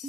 ฉั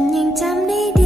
นยังจำได้ดี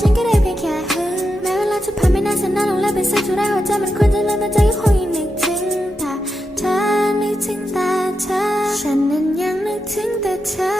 ฉันก็ได้เพียงแค่หึงแม้เวลาจะผ่านไม่นานแสนนานลงแล้วเป็นสักเท่าไรหัวใจมันควรจะลืมแต่ใจก็คงยังนึกถึงแต่เธอนึกถึงแต่เธอฉันนั้นยังนึกถึงแต่เธอ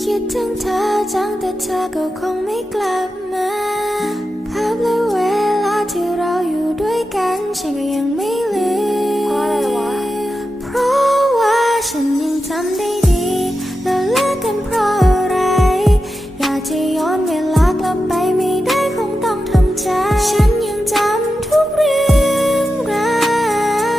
คิดถึงเธอจังแต่เธอก็คงไม่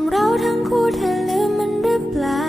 ของเราทั้งคู่เธอลืมมันหรือเปล่า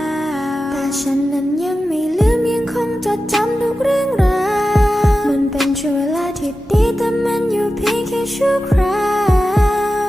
แต่ฉันนั้นยังไม่ลืมยังคงจดจำทุกเรื่องราว มันเป็นช่วงเวลาที่ดีแต่มันอยู่เพียงแค่ชั่วครา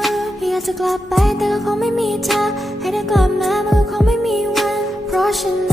วอยากจะกลับไปแต่ก็คงไม่มีเธอให้ได้กลับมามันก็คงไม่มีวัน เพราะฉัน